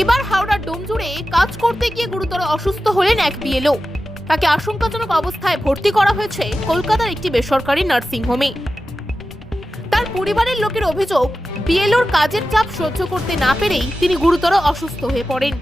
এবার হাওড়ার ডোমজুড়ে কাজ করতে গিয়ে গুরুতর অসুস্থ হলেন এক বিএলও। তাকে আশঙ্কাজনক অবস্থায় ভর্তি করা হয়েছে কলকাতার একটি বেসরকারি নার্সিংহোমে। তার পরিবারের লোকের অভিযোগ, বিএলওর কাজের চাপ সহ্য করতে না পেরেই তিনি গুরুতর অসুস্থ হয়ে পড়েন।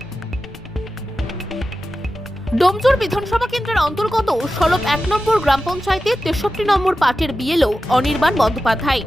ডোমজুর বিধানসভা কেন্দ্রের অন্তর্গত সলপ এক নম্বর গ্রাম পঞ্চায়েতের তেষট্টি নম্বর পাটের বিএলও অনির্বাণ বন্দ্যোপাধ্যায়।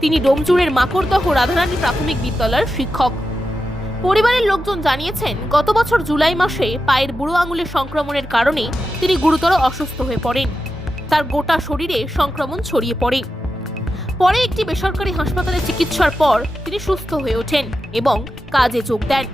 তিনি ডোমজুরের মাকড়দহ রাধারানী প্রাথমিক বিদ্যালয়ের শিক্ষক। পরিবারের লোকজন জানিয়েছেন, গত বছর জুলাই মাসে পায়ের বুড়ো আঙুলের সংক্রমণের কারণে তিনি গুরুতর অসুস্থ হয়ে পড়েন। তার গোটা শরীরে সংক্রমণ ছড়িয়ে পড়ে। পরে একটি বেসরকারি হাসপাতালে চিকিৎসার পর তিনি সুস্থ হয়ে ওঠেন এবং কাজে যোগ দেন।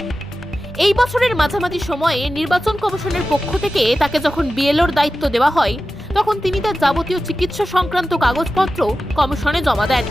এই বছরের মাঝামাঝি সময়ে নির্বাচন কমিশনের পক্ষ থেকে তাকে যখন বিএলওর দায়িত্ব দেওয়া হয়, তখন তিনি তার যাবতীয় চিকিৎসা সংক্রান্ত কাগজপত্র কমিশনে জমা দেন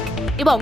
এবং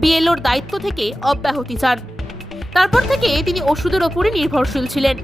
বিএলওর দায়িত্ব থেকে অব্যাহতি চান। তারপর থেকে তিনি ওষুধের ওপরই নির্ভরশীল ছিলেন।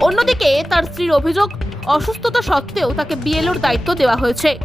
অন্যদিকে তার স্ত্রীর অভিযোগ, অসুস্থতা সত্ত্বেও তাকে বিএলওর দায়িত্ব দেওয়া হয়েছে।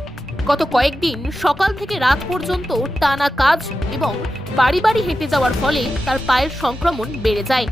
গত কয়েকদিন সকাল থেকে রাত পর্যন্ত টানা কাজ এবং বাড়ি বাড়ি হেঁটে যাওয়ার ফলে তার পায়ের সংক্রমণ বেড়ে যায়।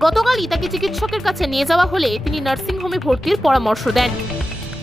গতকালই তাকে চিকিৎসকের কাছে নিয়ে যাওয়া হলে তিনি নার্সিংহোমে ভর্তির পরামর্শ দেন।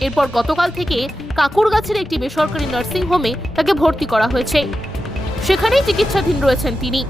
এরপর গতকাল থেকে কাকুরগাছের একটি বেসরকারি নার্সিংহোমে তাকে ভর্তি করা হয়েছে। সেখানেই চিকিৎসাধীন রয়েছেন তিনি।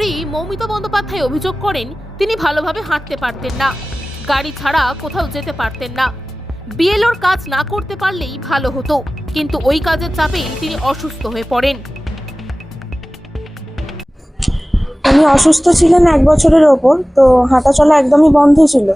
স্ত্রী মৌমিতা বন্দ্যোপাধ্যায় অভিযোগ করেন, তিনি ভালোভাবে হাঁটতে পারতেন না। গাড়ি ছাড়া কোথাও যেতে পারতেন না। বিএলওর কাজ না করতে পারলেই ভালো হতো, কিন্তু ওই কাজের চাপেই তিনি অসুস্থ হয়ে পড়েন। উনি অসুস্থ ছিলেন এক বছরের ওপর, তো হাঁটা চলা একদমই বন্ধ ছিল।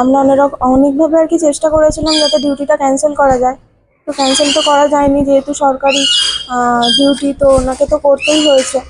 আমরা অনেক অনেকভাবে আর কি চেষ্টা করেছিলাম যাতে ডিউটিটা ক্যান্সেল করা যায়। তো ক্যান্সেল তো করা যায়নি, যেহেতু সরকারি ডিউটি তো ওনাকে তো করতেই হয়েছে।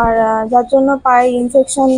আর যার জন্য পায়ে ইনফেকশন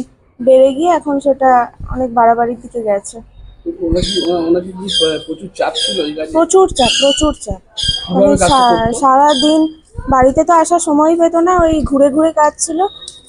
বেড়ে গিয়ে এখন সেটা অনেক বাড়াবাড়ির দিকে গেছে। প্রচুর চাপ প্রচুর চাপ মানে সারাদিন বাড়িতে তো আসার সময় পেতো না ওই ঘুরে ঘুরে কাজ ছিল।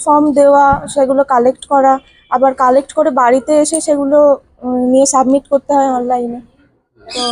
ফর্ম দেওয়া সেগুলো কালেক্ট করা আবার কালেক্ট করে বাড়িতে এসে সেগুলো নিয়ে সাবমিট করতে হয় অনলাইনে তো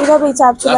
এইভাবেই চাপ ছিল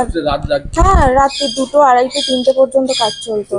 হ্যাঁ রাত্রি দুটো আড়াইটে তিনটে পর্যন্ত কাজ চলতো।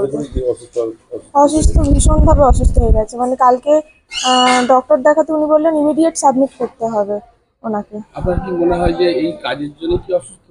অসুস্থ ভীষণভাবে অসুস্থ হয়ে গেছে। মানে কালকে ডক্টর দেখাতে উনি বললেন ইমিডিয়েট সাবমিট করতে হবে ওনাকে। আপনার কি মনে হয় যে এই কাজের জন্য কি অসুস্থ?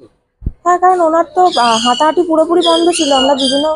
হ্যাঁ কারণ ওনার তো হাঁটাহাঁটি পুরোপুরি বন্ধ ছিল। আমরা বিভিন্ন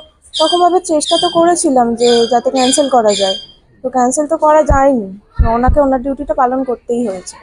রকমভাবে চেষ্টা তো করেছিলাম যে যাতে ক্যান্সেল করা যায়। তো ক্যান্সেল তো করা যায়নি। ওনাকে ওনার ডিউটিটা পালন করতেই হয়েছে।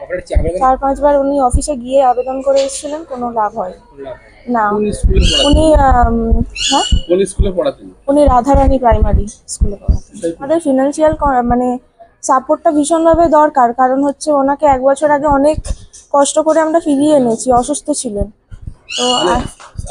চার পাঁচবার উনি অফিসে গিয়ে আবেদন করে এসেছিলেন কোনো লাভ হয় না। উনি হ্যাঁ? উনি রাধারানী প্রাইমারি স্কুলে পড়াতেন। আমাদের ফিনান্সিয়াল মানে সাপোর্টটা ভীষণভাবে দরকার কারণ হচ্ছে ওনাকে এক বছর আগে অনেক কষ্ট করে আমরা ফিরিয়ে এনেছি অসুস্থ ছিলেন। তো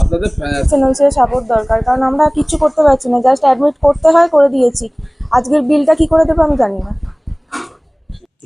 আপনাদের ফিনান্সিয়াল সাপোর্ট দরকার কারণ আমরা কিচ্ছু করতে পারছি না জাস্ট অ্যাডমিট করতে হয় করে দিয়েছি। আজকের বিলটা কি করে দেবো আমি জানি না।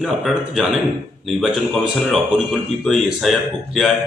না, আপনারা তো জানেন, নির্বাচন কমিশনের অপরিকল্পিত এই এসআইআর প্রক্রিয়ায়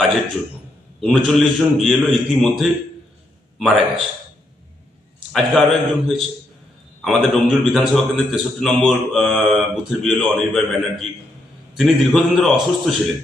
কাজের জন্য উনচল্লিশ জন বিএলও ইতিমধ্যে মারা গেছে। আজকে আরও একজন হয়েছে। আমাদের ডোমজুর বিধানসভা কেন্দ্রের তেষট্টি নম্বর বুথের বিএলও অনির্বাণ ব্যানার্জি। তিনি দীর্ঘদিন ধরে অসুস্থ ছিলেন।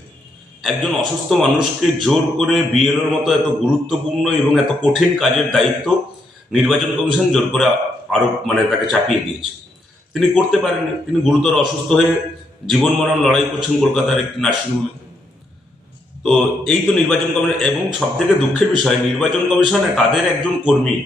একজন অসুস্থ মানুষকে জোর করে বিএলওর মতো এত গুরুত্বপূর্ণ এবং এত কঠিন কাজের দায়িত্ব নির্বাচন কমিশন জোর করে আরও মানে তাকে চাপিয়ে দিয়েছে। তিনি করতে পারেননি। তিনি গুরুতর অসুস্থ হয়ে জীবন মরণ লড়াই করছেন কলকাতার একটি নার্সিংহোমে। তো এই তো নির্বাচন কমিশন এবং সব থেকে দুঃখের বিষয়, নির্বাচন কমিশনে তাদের একজন কর্মী,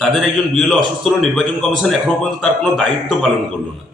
তাদের একজন বিএলও অসুস্থ হলো, নির্বাচন কমিশন এখনও পর্যন্ত তার কোনো দায়িত্ব পালন করল না।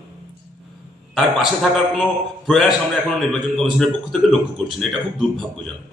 তার পাশে থাকার কোনো প্রয়াস আমরা এখনও নির্বাচন কমিশনের পক্ষ থেকে লক্ষ্য করছি না। এটা খুব দুর্ভাগ্যজনক।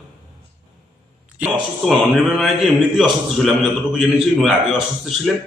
অসুস্থ অনির্বাণ ব্যানার্জি এমনিতেই অসুস্থ ছিল, আমি যতটুকু জেনেছি, উনি আগে অসুস্থ ছিলেন।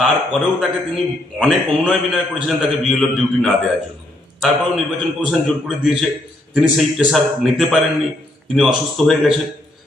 তারপরেও তাকে তিনি অনেক অনুনয় বিনয় করেছিলেন তাকে বিএলওর ডিউটি না দেওয়ার জন্য। তারপরেও নির্বাচন কমিশন জোর করে দিয়েছে। তিনি সেই প্রেশার নিতে পারেননি। তিনি অসুস্থ হয়ে গেছে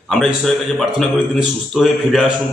আমরা ঈশ্বরের কাছে প্রার্থনা করি তিনি সুস্থ হয়ে ফিরে আসুন।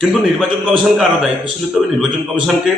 কিন্তু নির্বাচন কমিশনকে আরও দায়িত্বশীল হতে হবে নির্বাচন কমিশনকে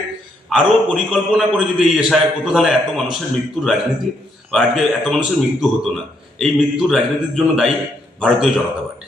আরও পরিকল্পনা করে যদি এই এসআইআর করতো তাহলে এত মানুষের মৃত্যুর রাজনীতি বা আজকে এত মানুষের মৃত্যু হতো না। এই মৃত্যুর রাজনীতির জন্য দায়ী ভারতীয় জনতা পার্টি।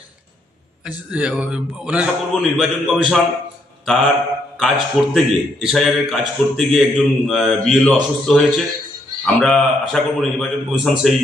আচ্ছা, ওনার আশা করব নির্বাচন কমিশন তার কাজ করতে গিয়ে এসআইআর এর কাজ করতে গিয়ে একজন বিএলও অসুস্থ হয়েছে। আমরা আশা করব নির্বাচন কমিশন সেই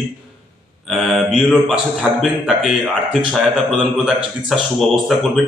বিএলওর পাশে থাকবেন, তাকে আর্থিক সহায়তা প্রদান করে তার চিকিৎসার সুব্যবস্থা করবেন।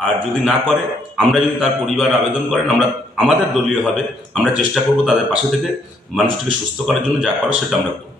আর যদি না করে, আমরা যদি তার পরিবার আবেদন করেন, আমরা, আমাদের দলীয়ভাবে আমরা চেষ্টা করব তাদের পাশে থেকে মানুষটিকে সুস্থ করার জন্য যা করার সেটা আমরা করব।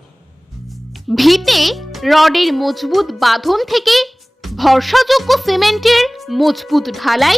ভিতে রডের মজবুত বাঁধন থেকে ভরসাযোগ্য সিমেন্টের মজবুত ঢালাই